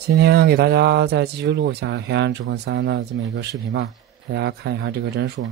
今天给大家再继续录一下《黑暗之魂三》的这么一个视频吧，大家看一下这个帧数，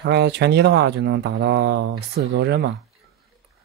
大概全低的话就能达到四十多帧吧。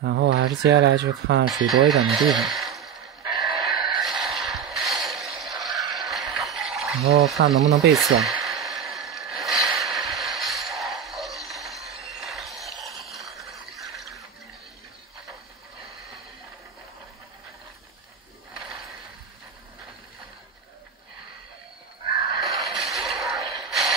然后还是接下来去看水多一点的地方，然后看能不能背刺。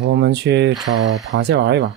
我们去找螃蟹玩一玩。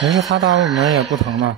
没事，他打我们也不疼的。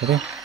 搞定。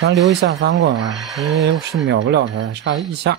咱留一下翻滚啊，因为是秒不了他的，差一下，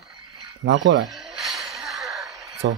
拿过来，走。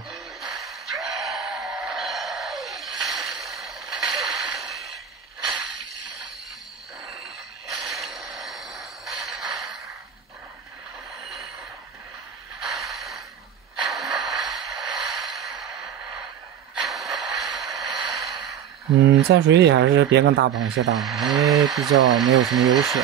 嗯，在水里还是别跟大螃蟹打，因为比较没有什么优势。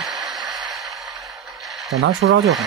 等他出招就好。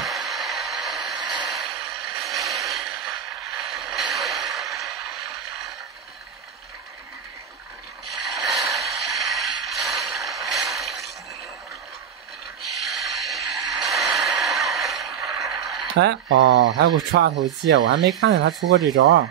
哎，哦，还有个抓头技，我还没看见他出过这招啊。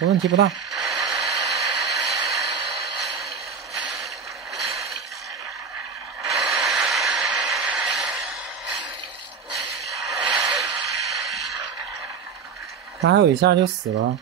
问题不大。还有一下就死了。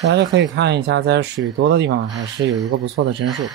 大家可以看一下，在水多的地方还是有一个不错的帧数。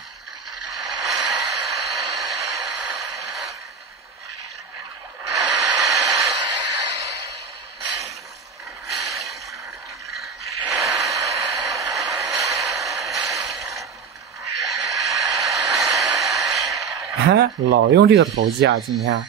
哎 老用这个投机啊，今天。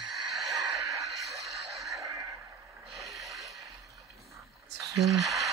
其实。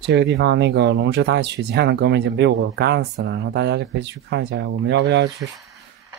这个地方那个龙之大取剑的哥们已经被我干死了，然后大家就可以去看一下，我们要不要去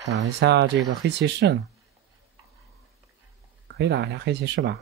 打一下这个黑骑士呢？可以打一下黑骑士吧？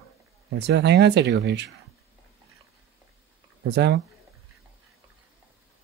我记得他应该在这个位置，有在吗？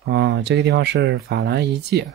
啊，这个地方是法兰遗迹，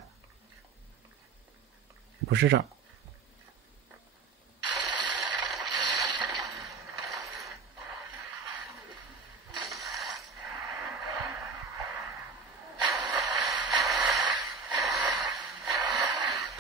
不是这儿。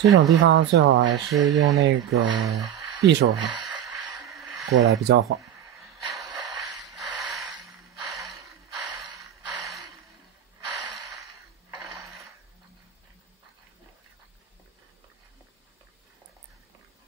这种地方最好还是用那个匕首过来比较好。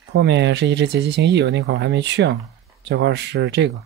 后面是一只劫机星 E，我那块还没去啊。这块是这个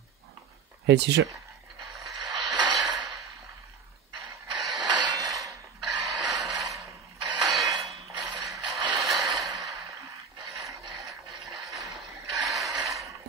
黑骑士，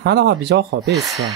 他的话比较好背刺啊。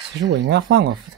其实我应该换个斧头。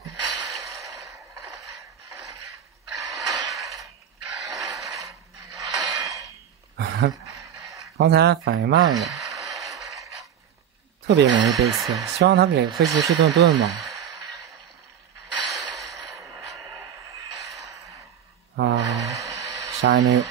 刚才反应慢了，特别容易被刺。希望他给黑骑士顿盾吧。啊，啥也没有，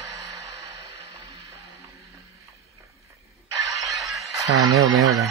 啊没有，没有了。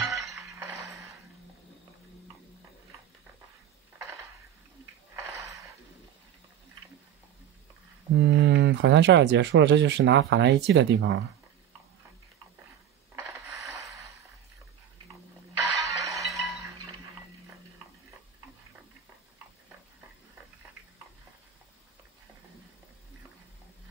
嗯，好像这儿结束了，这就是拿法兰一记的地方了。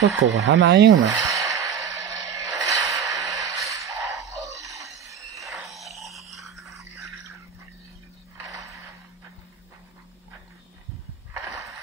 这狗还蛮硬的，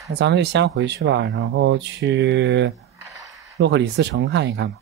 那咱们就先回去吧，然后去洛克里斯城看一看吧。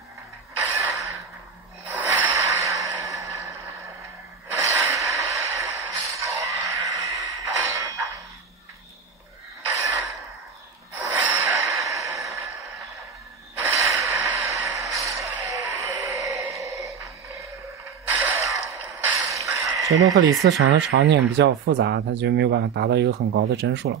这洛克里斯城的场景比较复杂，他就没有办法达到一个很高的帧数了。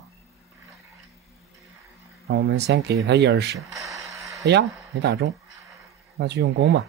那我们先给他一耳屎。哎呀，没打中，那就用弓吧，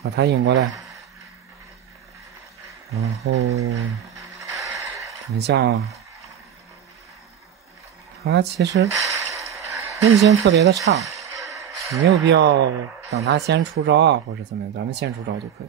把他引过来。然后，等一下啊，他其实韧性特别的差。没有必要等他先出招啊，或者怎么样，咱们先出招就可以，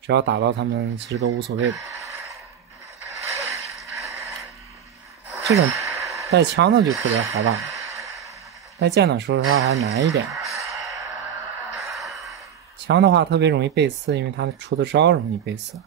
只要打到他们，其实都无所谓的。这种带枪的就特别好打，带剑的说实话还难一点。枪的话特别容易被刺，因为他出的招容易被刺。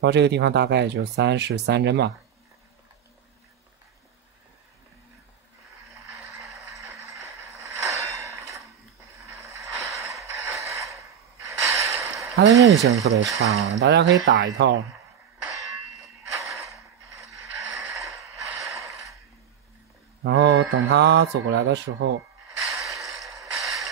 到这个地方大概也就三十三帧吧。他的韧性特别差，大家可以打一套。然后等他走过来的时候，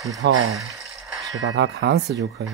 一套是把他砍死就可以，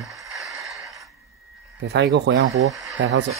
给他一个火焰壶，带他走。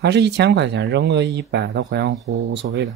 他是一千块钱扔个一百的火焰壶无所谓的。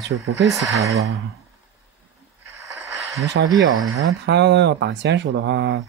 就不背死他了吧，没啥必要。你看他要要打先手的话，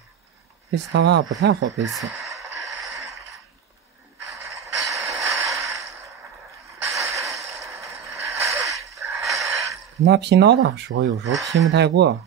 背死他的话不太好背死。跟他拼刀的时候，有时候拼不太过，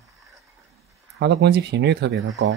他的攻击频率特别的高，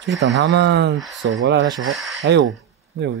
就是等他们走过来的时候，哎呦，哎呦。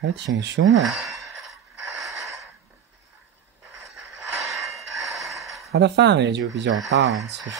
还挺凶的，它的范围就比较大，其实。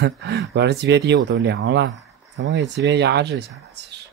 我要是级别低，我都凉了。咱们可以级别压制一下其实。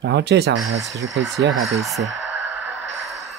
然后这下的话，其实可以接他贝斯，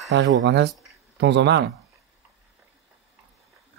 但是我刚才动作慢了。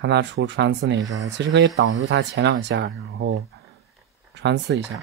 看他出穿刺那一招，其实可以挡住他前两下，然后穿刺一下。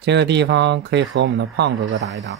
这个地方可以和我们的胖哥哥打一打，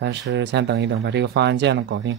但是先等一等，把这个方案键的搞定。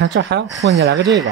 看 这还混进来个这个，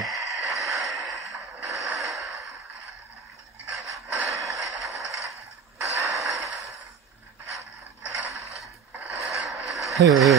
哎呦哎呦，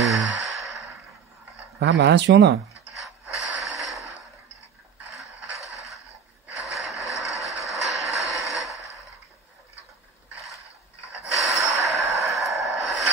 我还蛮凶的。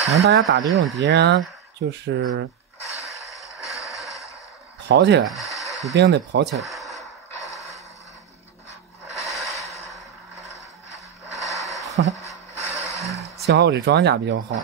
反正大家打这种敌人，就是。跑起来，一定得跑起来！幸好我这装甲比较好。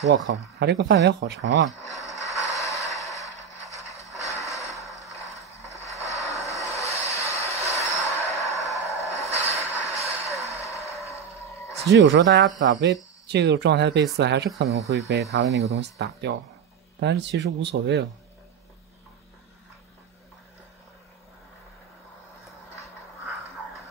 我靠，他这个范围好长啊！其实有时候大家打被这个状态的贝斯，还是可能会被他的那个东西打掉，但是其实无所谓了。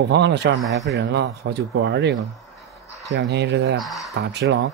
我忘了这儿埋伏人了，好久不玩这个了。这两天一直在打只狼。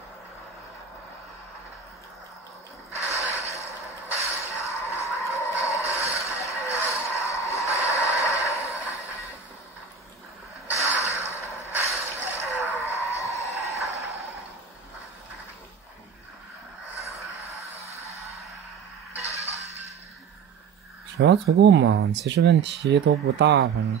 只要足够猛，其实问题都不大。反正，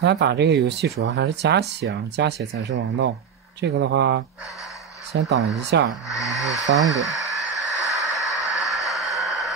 他打这个游戏主要还是加血啊，加血才是王道。这个的话，先挡一下，然后翻滚，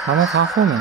弹到他后面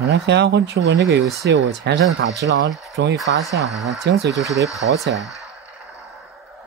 反正《黑暗魂之魂》这个游戏，我前阵打只狼，终于发现，好像精髓就是得跑起来，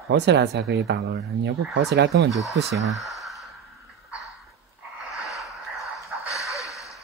跑起来才可以打到人，你要不跑起来根本就不行。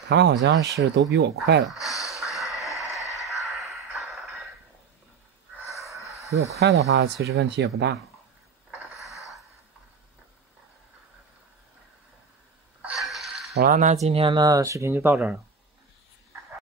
他好像是都比我快了，比我快的话，其实问题也不大。好了，那今天的视频就到这儿了。